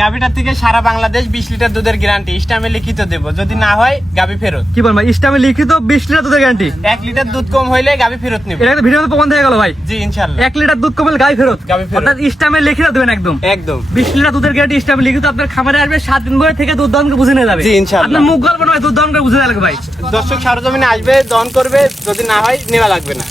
গাভিটার থেকে সারা বাংলাদেশ বিশ লিটার দুধের গ্যারান্টি ইস্টামে লিখিত দেবো। যদি না হয় গাভি ফেরত। কি বল ভাই ইস্টামে লিখিত বিশ লিটার দুধের গ্যারান্টি এক লিটার দুধ কম হইলে গাভি ফেরত নিব। এটা ভিডিওতে প্রমাণ হয়ে গেল ভাই। জি ইনশাল্লাহ এক লিটার দুধ কমলে গাই ফেরত। গাভী ফেরত। অর্থাৎ ইস্টামে লিখিত দেবেন একদম। একদম। বিশ লিটার দুধের গ্যারান্টি ইস্টামে লিখিত আপনার খামারে আসবে সাত দিন ধরে থেকে দুধ দহন করে বুঝে নিয়ে যাবে। জি, ইনশাআল্লাহ। আপনার মুখ গল্প নয় দুধ দহন করে বুঝে লাগবে ভাই। দর্শক সরজমিনে আসবে দহন করবে যদি না হয় নেওয়া লাগবে না।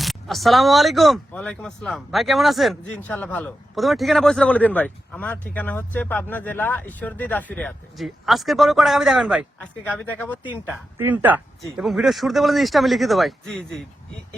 আসসালামু আলাইকুম। ওয়ালাইকুম আসসালাম। ভাই কেমন আছেন? জি ইনশাল্লাহ ভালো। প্রথমে ঠিকানা বলে দিন ভাই। আমার ঠিকানা হচ্ছে পাবনা জেলা ঈশ্বরদী দাসুরিয়াতে। জি আজকের পরে কটা গাবি দেখাবেন ভাই? আজকে গাভি দেখাবো তিনটা। তিনটা। জি। এবং ভিডিও শুরুতে বলে দিন ইস্টামে লিখিত ভাই। জি জি।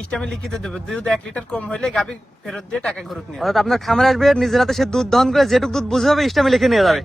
ইস্টামে লিখিত দেবো। দুধ এক লিটার কম হইলে গাভি ফেরত দিয়ে টাকা ঘুরত নিয়ে অর্থাৎ আপনার খামারে আসবে নিজের হাতে সে দুধ দহন করে যেটুক দুধ বুঝে হবে ইস্টামে লিখে নিয়ে যাবে।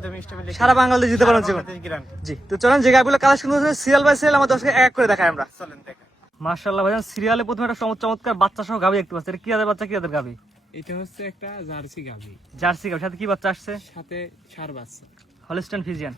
সারা বাংলাদেশ দিতে পারেন জি তো চলেন যে গাবিগুলো কালেকশন করেছে সিরিয়াল বাই সিরিয়াল আমার দর্শকে এক করে দেখাই আমরা। চলেন দেখা। মার্শাল্লাহ ভাইজান সিরিয়ালে প্রথমে একটা চমৎ- চমৎকার বাচ্চা সহ দেখতে পাচ্ছি। এটা কি আদের বাচ্চা কি আদের এটা হচ্ছে একটা জার্সি গাভি জার্সি সাথে কি বাচ্চা আসছে? সাথে সার বাচ্চা। হলিস্টান ফিজিয়ান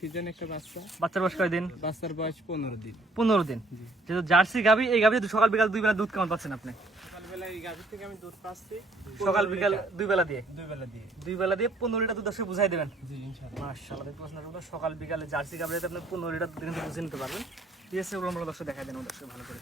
ফিজেন একটা বাচ্চা। বাচ্চার বয়স কয় দিন বাচ্চার বয়স পনেরো দিন। পনেরো দিন। যেহেতু জার্সি এই সকাল বিকাল দুই বেলা দুধ কেমন পাচ্ছেন আপনি? সকালবেলা এই গাভি থেকে আমি দুধ পাচ্ছি। সকাল বিকাল দুই বেলা দিয়ে? দুই বেলা দিয়ে। দুই বেলা দিয়ে পনেরো লিটার দুধ দর্শক বুঝাই দেবেন। জি ইনশাল্লাহ মাশাআল্লাহ দেখতে পাচ্ছেন সকাল বিকালে জার্সি গাবি আপনি পনেরো লিটার দুধ কিন্তু বুঝে নিতে পারবেন। পিএসএ গুলো আমরা দর্শক দেখাই দেন দর্শক ভালো করে।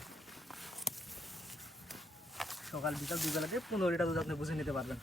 সকাল বিকাল দুই বেলা দিয়ে পনেরো লিটার দুধ আপনি বুঝে নিতে পারবেন।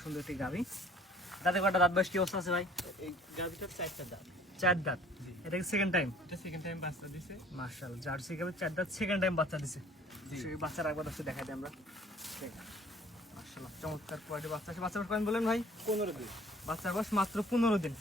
সুন্দর একটি গাবি দাঁতে কটা দাঁত বয়স কি অবস্থা আছে ভাই? এই গাভিটার চারটা দাম চার দাঁত। এটা কি সেকেন্ড টাইম এটা সেকেন্ড টাইম বাচ্চা দিছে। মার্শাল জার্সি গাবি চার দাঁত সেকেন্ড টাইম বাচ্চা দিছে। সেই বাচ্চার একবার দর্শক দিই আমরা। মার্শাল্লাহ চমৎকার কোয়ালিটি বাচ্চা আছে। বলেন ভাই? পনেরো দিন। বাচ্চার বয়স মাত্র পনেরো দিন।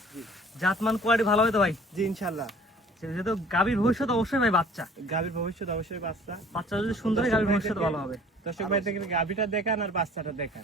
জাতমান কোয়ালিটি ভালো হবে তো ভাই? জি ইনশাল্লাহ যেহেতু গাভীর ভবিষ্যৎ অবশ্যই ভাই বাচ্চা। গাভির ভবিষ্যৎ অবশ্যই বাচ্চা। বাচ্চা যদি সুন্দর হয় গাভীর ভবিষ্যৎ ভালো হবে। দর্শক ভাই গাভিটা দেখান আর বাচ্চাটা দেখান।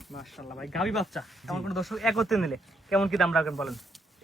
ভাই গাভী বাচ্চা। এমন কোন দর্শক একত্রে নিলে? কেমন কি দাম রাখবেন বলেন?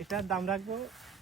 এটার দাম রাখব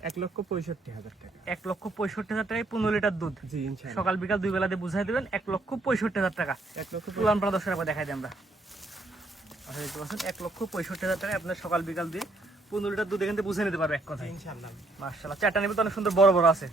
এক লক্ষ পঁয়ষট্টি হাজার টাকা। এক লক্ষ পঁয়ষট্টি হাজার টাকায় পনেরো লিটার দুধ। জি সকাল বিকাল দুই বেলা দিয়ে বুঝাই দেবেন এক লক্ষ পঁয়ষট্টি হাজার টাকা। এক লক্ষ পুরান টাকা দেখাই দিই আমরা। এক লক্ষ পঁয়ষট্টি হাজার টাকা আপনার সকাল বিকাল দিয়ে পনেরো লিটার দুধ এখান থেকে বুঝে নিতে পারবে এক ইনশাল্লাহ মার্শাল্লাহ চারটা নেবে তো অনেক সুন্দর বড় বড় আছে।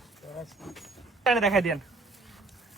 চারটা দেখাই দেন।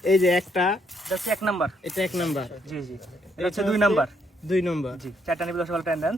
এই যে একটা এটা হচ্ছে এক নাম্বার। এটা এক নাম্বার। জি জি। এটা হচ্ছে দুই নাম্বার। দুই নম্বর। জি চারটা নিবে দশ ভালো টাইম দেন।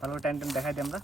ভালো টাইম টাইম দেখাই দিই আমরা।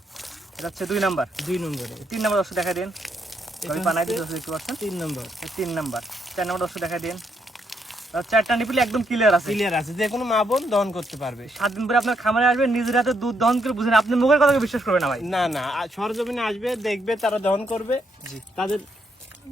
এটা হচ্ছে দুই নাম্বার। দুই নম্বরে। তিন নাম্বার দশ দেখাই দিন। বানাই দিই দশ দেখতে পাচ্ছেন। তিন নম্বর। তিন নাম্বার। চার নাম্বার দশ দেখাই দিন। চারটা নিপিলে একদম ক্লিয়ার আছে। ক্লিয়ার আছে যে কোনো মা বোন দহন করতে পারবে। সাত দিন পরে আপনার খামারে আসবে নিজের হাতে দুধ দহন করে বুঝেন আপনি মুখের কথা বিশ্বাস করবে না ভাই। না না সরজমিনে আসবে দেখবে তারা দহন করবে জি। তাদের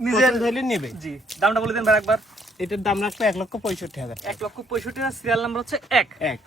নিজের পছন্দ নেবে। জি দামটা বলে দেন ভাই একবার। এটার দাম রাখবে এক লক্ষ পঁয়ষট্টি হাজার এক লক্ষ পঁয়ষট্টি হাজার সিরিয়াল নাম্বার হচ্ছে এক। এক।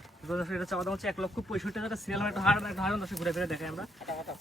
এটা চাওয়া দাম হচ্ছে এক লক্ষ পঁয়ষট্টি হাজার সিরিয়াল নাম্বার হার একটা হার দর্শক ঘুরে ফিরে দেখাই আমরা।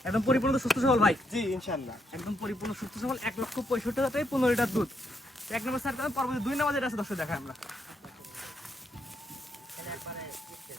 একদম পরিপূর্ণ সুস্থ সবল ভাই। জি ইনশাল্লাহ একদম পরিপূর্ণ সুস্থ সবল এক লক্ষ পঁয়ষট্টি হাজার পনেরো লিটার দুধ। এক নম্বর স্যার পরবর্তী দুই নম্বর যেটা আছে দর্শক দেখাই আমরা।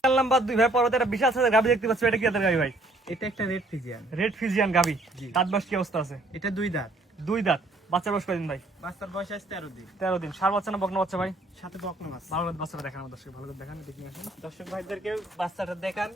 চার নাম্বার দুই ভাই পর্বতে একটা বিশাল সাইজের গাভি দেখতে পাচ্ছি। এটা কি গাভি ভাই? এটা একটা রেড ফিজিয়ান। রেড ফিজিয়ান গাভি। দাঁত কি অবস্থা আছে? এটা দুই দাঁত। দুই দাঁত। বাচ্চার বয়স কয়দিন ভাই? বাচ্চার বয়স আছে তেরো দিন। তেরো দিন। সার বাচ্চা না বকনা বাচ্চা ভাই? সাথে বকনা মাছ ভালো করে বাচ্চাটা দেখান দর্শক ভালো করে দেখান দেখি আসেন। দর্শক ভাইদেরকে বাচ্চাটা দেখান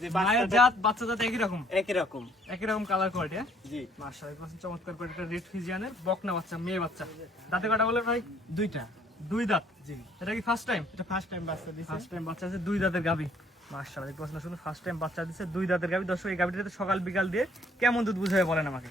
যে মায়ের জাত বাচ্চা জাত একই রকম? একই রকম। একই রকম কালার কোয়ালিটি হ্যাঁ? জি। মাশাআল্লাহ পাচ্ছেন চমৎকার করে একটা রেড ফিজিয়ানের বকনা বাচ্চা মেয়ে বাচ্চা। দাঁতে কাটা বলে ভাই? দুইটা। দুই দাঁত? জি। এটা কি ফার্স্ট টাইম এটা ফার্স্ট টাইম বাচ্চা দিছে। ফার্স্ট টাইম বাচ্চা আছে দুই দাঁতের গাবি মাশাআল্লাহ দেখতে পাচ্ছেন শুধু ফার্স্ট টাইম বাচ্চা দিচ্ছে দুই দাঁতের গাবি দর্শক এই গাবিটাতে সকাল বিকাল দিয়ে কেমন দুধ বুঝাই বলেন আমাকে?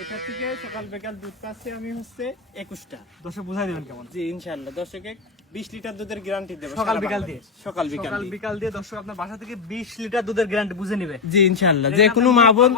এটা থেকে সকাল বিকাল দুধ পাচ্ছি আমি হচ্ছে একুশটা। দর্শক বুঝাই দিবেন কেমন? জি ইনশাল্লাহ দর্শকে বিশ লিটার দুধের গ্যারান্টি দেবো সকাল বিকাল দিয়ে? সকাল বিকাল সকাল বিকাল দিয়ে দর্শক আপনার বাসা থেকে বিশ লিটার দুধের গ্যারান্টি বুঝে নিবে। জি ইনশাল্লাহ যে কোনো মা বোন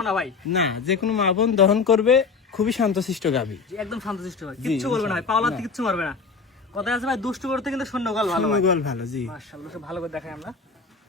না যে কোনো মা বোন দহন করবে খুবই শান্তশিষ্ট জি, একদম শান্তশিষ্ট ভাই। কিচ্ছু বলবে না না। কিচ্ছু মারবে না। কথা আছে ভাই দুষ্ট করতে কিন্তু শূন্য গল ভালো সুমগল ভালো জি। মাশাআল্লাহ ভালো করে দেখাই আমরা।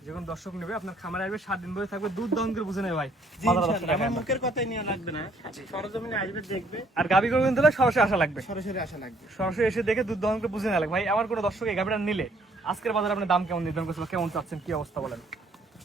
যখন দর্শক নেবে আপনার খামারে আসবে সাত দিন ধরে থাকবে দুধ দহন করে বুঝে নেবে ভাই। আমার মুখের কথাই নিয়ে লাগবে না। সরজমিনে আসবে দেখবে। আর গাবি করবেন দিলে সরাসরি আসা লাগবে। সরাসরি আসা লাগবে। সরাসরি এসে দেখে দুধ দহন করে বুঝে নেওয়া লাগবে। ভাই আমার কোনো দর্শক এই গাবিটা নিলে আজকের বাজারে আপনি দাম কেমন নির্ধারণ করছেন বা কেমন চাচ্ছেন কি অবস্থা বলেন?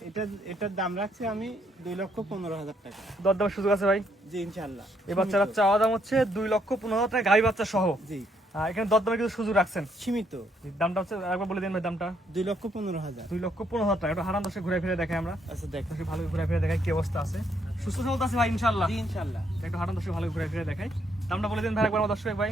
এটা এটার দাম রাখছি আমি দুই লক্ষ পনেরো হাজার টাকা। দরদামের সুযোগ আছে ভাই? জি ইনশাল্লাহ। এই বাচ্চারা চাওয়া দাম হচ্ছে দুই লক্ষ পনেরো হাজার টাকা গাবি বাচ্চা সহ। জি। এখানে দরদামে কিন্তু সুযোগ রাখছেন? সীমিত। দামটা হচ্ছে একবার বলে দিন ভাই দামটা। দুই লক্ষ পনেরো হাজার। দুই লক্ষ পনেরো হাজার টাকা। একটু হারান দশে ঘুরে ফিরে দেখাই আমরা। আচ্ছা দেখ। ভালো ঘুরে ফিরে দেখাই কি অবস্থা আছে। সুস্থ সবল আছে ভাই ইনশাল্লাহ ইনশাল্লাহ একটু হারান দর্শক ভালো ঘুরে ফিরে দেখাই। দামটা বলে দিন ভাই একবার আমার দর্শক ভাই।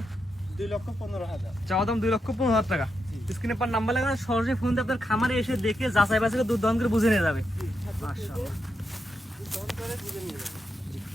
দুই লক্ষ পনেরো হাজার। চাওয়া দাম দুই লক্ষ পনেরো হাজার টাকা। স্ক্রিনে পার নাম্বার লাগানো সরাসরি ফোন দিয়ে আপনার খামারে এসে দেখে যাচাই বাছাই করে দুধ দহন করে বুঝে নিয়ে যাবে। মাশাআল্লাহ।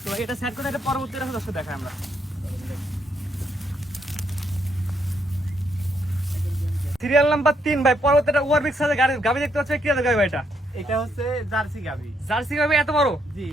তো এটা সেট করে এটা পরবর্তী রাখা দর্শক দেখায় আমরা। সিরিয়াল নাম্বার তিন ভাই। পরবর্তীটা ওভারবিক সাথে গাড়ি গাবি দেখতে পাচ্ছি কি গাবি ভাই এটা? এটা হচ্ছে জার্সি গাভি। জার্সি গাবি এত বড়? জি।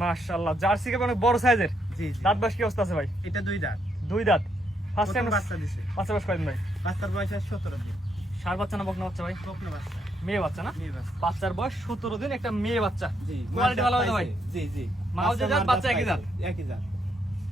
মাশাআল্লাহ জার্সি গাবি অনেক বড় সাইজের। জি দাঁত বাস কি অবস্থা আছে ভাই? এটা দুই দাঁত। দুই দাঁত। ফার্স্ট টাইম বাচ্চা দিছে। বাচ্চা বাস কয়দিন ভাই? বাচ্চার বয়স আছে সতেরো দিন। সার বাচ্চা না বকনা বাচ্চা ভাই? স্বপ্ন বাচ্চা। মেয়ে বাচ্চা না? মেয়ে বাচ্চা। বাচ্চার বয়স সতেরো দিন একটা মেয়ে বাচ্চা। জি কোয়ালিটি ভালো হবে ভাই? জি জি। মাও যে জাত, বাচ্চা একই জাত। একই জাত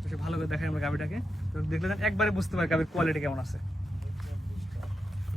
তো ভালো করে দেখাই আমরা গাবিটাকে তো দেখলে একবারে বুঝতে পারে গাবির কোয়ালিটি কেমন আছে।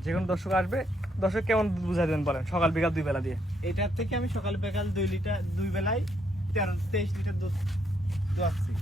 যে কোনো দর্শক আসবে দর্শক কেমন দুধ বুঝাই দেন বলেন সকাল বিকাল দুই বেলা দিয়ে? এটার থেকে আমি সকাল বিকাল দুই লিটার দুই বেলায় তেরো তেইশ লিটার দুধ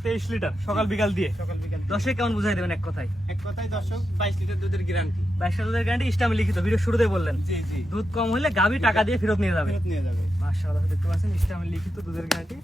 তেইশ লিটার সকাল বিকাল দিয়ে? সকাল বিকাল। দর্শক কেমন বুঝাই দেবেন এক কথায়? এক কথায় দর্শক বাইশ লিটার দুধের গ্যারান্টি বাইশটা দুধের গ্যারান্টি ইস্টামে লিখিত ভিডিও শুরুতেই বললেন। জি জি। দুধ কম হলে গাবি টাকা দিয়ে ফেরত নিয়ে যাবে। ফেরত নিয়ে যাবে। মাশাআল্লাহ দেখতে পাচ্ছেন ইস্টামে লিখিত দুধের গ্যারান্টি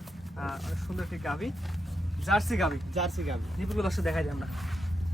অনেক সুন্দর একটি গাবি জার্সি গাবি জার্সি গাভি। নিপুগুলো দর্শক দেখাই দিই আমরা।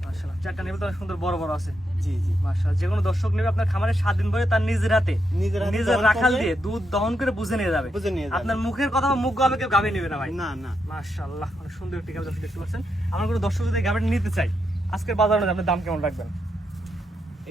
মাশাআল্লাহ। চারটা নেবে তো অনেক সুন্দর বড় বড় আছে। জি জি। মাশাআল্লাহ। যে কোনো দর্শক নেবে আপনার খামারে সাত দিন পরে তার নিজের হাতে নিজের হাতে নিজের রাখাল দিয়ে দুধ দহন করে বুঝে নিয়ে যাবে। বুঝে নিয়ে যাবে। আপনার মুখের কথা বা মুখ গাবে কেউ গাবে নেবে না ভাই। না না। মাশাআল্লাহ অনেক সুন্দর একটি গাবে দর্শক দেখতে পাচ্ছেন। আমার কোনো দর্শক যদি নিতে চাই আজকের বাজারে আপনার দাম কেমন রাখবেন?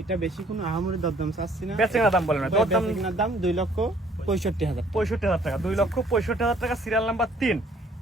এটা বেশি কোনো আহামরি দরদাম চাচ্ছি না। দাম বলেন না দরদাম কেনার দাম দুই লক্ষ পঁয়ষট্টি হাজার পঁয়ষট্টি হাজার টাকা দুই লক্ষ পঁয়ষট্টি হাজার টাকা সিরিয়াল নাম্বার তিন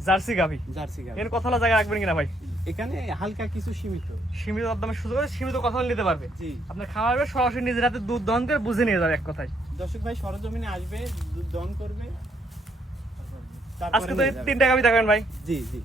জার্সি গাভি জার্সি গাভি এর কথা হলো জায়গা রাখবেন কিনা ভাই? এখানে হালকা কিছু সীমিত। সীমিত দামের সুযোগ আছে সীমিত কথা নিতে পারবে। জি। আপনার খামারে সরাসরি নিজের হাতে দুধ দহন করে বুঝে নিয়ে যাবে এক কথায়। দর্শক ভাই সরজমিনে আসবে দুধ দহন করবে আজকে তো। তিনটা গাভি দেখাবেন ভাই। জি জি।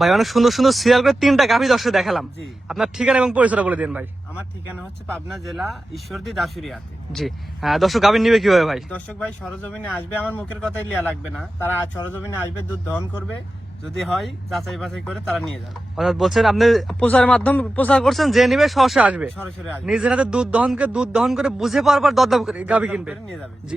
ভাই অনেক সুন্দর সুন্দর সিরিয়াল করে তিনটা গাভি দর্শক দেখালাম। জি। আপনার ঠিকানা এবং পরিচয়টা বলে দিন ভাই। আমার ঠিকানা হচ্ছে পাবনা জেলা ঈশ্বরদী দাসুরিয়াতে জি। হ্যাঁ, দর্শক গাভি নিবে কীভাবে ভাই? দর্শক ভাই সরজমিনে আসবে আমার মুখের কথাই লিয়া লাগবে না। তারা আজ সরজমিনে আসবে দুধ দহন করবে যদি হয় যাচাই বাছাই করে তারা নিয়ে যাবে। অর্থাৎ বলছেন আপনি প্রচারের মাধ্যমে প্রচার করছেন যে নিবে আসবে। সরাসরি আসবে। নিজের হাতে দুধ দহন করে দুধ দহন করে বুঝে পারবার পর দরদাম গাভি কিনবে। করে নিয়ে যাবে। জি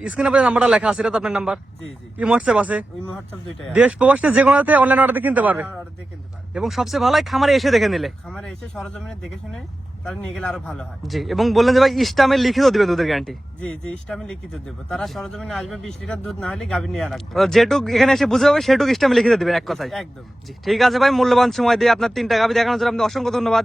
স্ক্রিনে আপনার নাম্বারটা লেখা আছে এটা তো আপনার নাম্বার। জি জি। ই হোয়াটসঅ্যাপ আছে। ই হোয়াটসঅ্যাপ দুইটাই দেশ প্রবাসে যে কোনো অনলাইন অর্ডার কিনতে পারবে। অর্ডার দিয়ে কিনতে পারবে। এবং সবচেয়ে ভালো হয় খামারে এসে দেখে নিলে। খামারে এসে সরজমিনে দেখে শুনে তারা নিয়ে গেলে আরও ভালো হয়। জি এবং বললেন যে ভাই ইস্টামে লিখিত দিবে দুধের গ্যারান্টি জি জি ইস্টামে লিখিত দেবো। তারা সরজমিনে আসবে বিশ লিটার দুধ না হলে গাভী নিয়ে রাখবে যেটুক এখানে এসে বুঝে পাবে সেটুক ইস্টামে লিখিত দিবেন এক কথায়। একদম। জি ঠিক আছে ভাই মূল্যবান সময় দিয়ে আপনার তিনটা গাবি দেখানোর জন্য অসংখ্য ধন্যবাদ।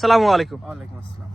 সালামু আলাইকুম। ওয়ালাইকুম আসসালাম।